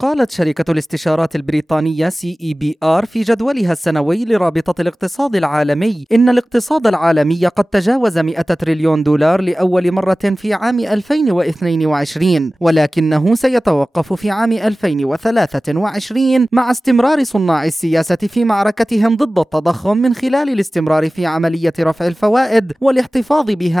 قالت شركة الاستشارات البريطانية CEBR في جدولها السنوي لرابطة الاقتصاد العالمي إن الاقتصاد العالمي قد تجاوز 100 تريليون دولار لأول مرة في عام 2022 ولكنه سيتوقف في عام 2023 مع استمرار صناع السياسة في معركتهم ضد التضخم من خلال الاستمرار في عملية رفع الفوائد والاحتفاظ بها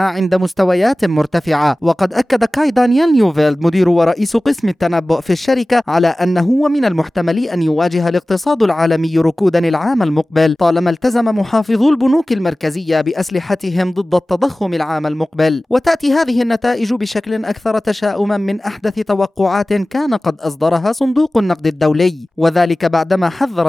عند مستويات مرتفعة. وقد أكد كاي دانيال نيوفيلد مدير ورئيس قسم التنبؤ في الشركة على أنه ومن المحتمل أن يواجه الاقتصاد العالمي ركودا العام المقبل طالما التزم محافظو البنوك المركزية بأسلحتهم ضد التضخم العام المقبل. وتأتي هذه النتائج بشكل أكثر تشاؤما من أحدث توقعات كان قد أصدرها صندوق النقد الدولي. وذلك بعدما حذر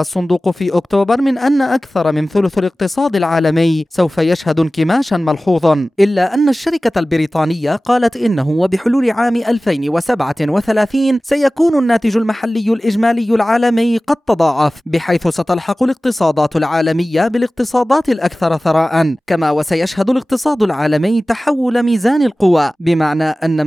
الصندوق في أكتوبر من أن أكثر من ثلث الاقتصاد العالمي سوف يشهد انكماشا ملحوظا. إلا أن الشركة البريطانية قالت إنه وبحلول عام 2037 سيكون الناتج المحلي الإجمالي العالمي قد تضاعف بحيث ستلحق الاقتصادات العالمية بالاقتصادات الأكثر ثراء. كما وسيشهد الاقتصاد العالمي تحول ميزان القوى بمعنى أن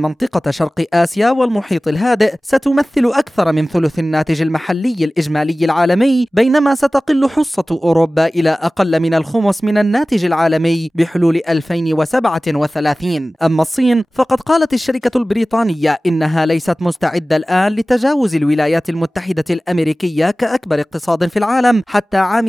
منطقة شرق آسيا والمحيط الهادئ ستمثل أكثر من ثلث الناتج المحلي الإجمالي العالمي بينما ستقل حصة أوروبا إلى أقل من الخمس من الناتج العالمي بحلول 2037 أما الصين فقد قالت الشركة البريطانية إنها ليست مستعدة الآن لتجاوز الولايات المتحدة الأمريكية كأكبر اقتصاد في العالم حتى عام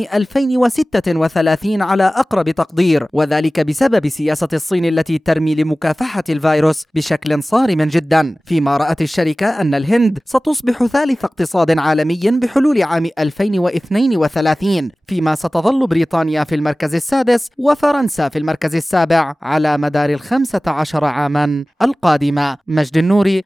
2036 على أقرب تقدير وذلك بسبب سياسة الصين التي ترمي لمكافحة الفيروس بشكل صارم جدا. فيما رأت الشركة أن الهند ستصبح ثالث اقتصاد عالمي بحلول عام 2032 فيما ستظل بريطانيا في المركز السادس وفرنسا في المركز السابع على مدار الخمسة عشر عاما القادمة. مجد النوري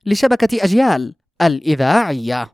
لشبكة أجيال الإذاعية.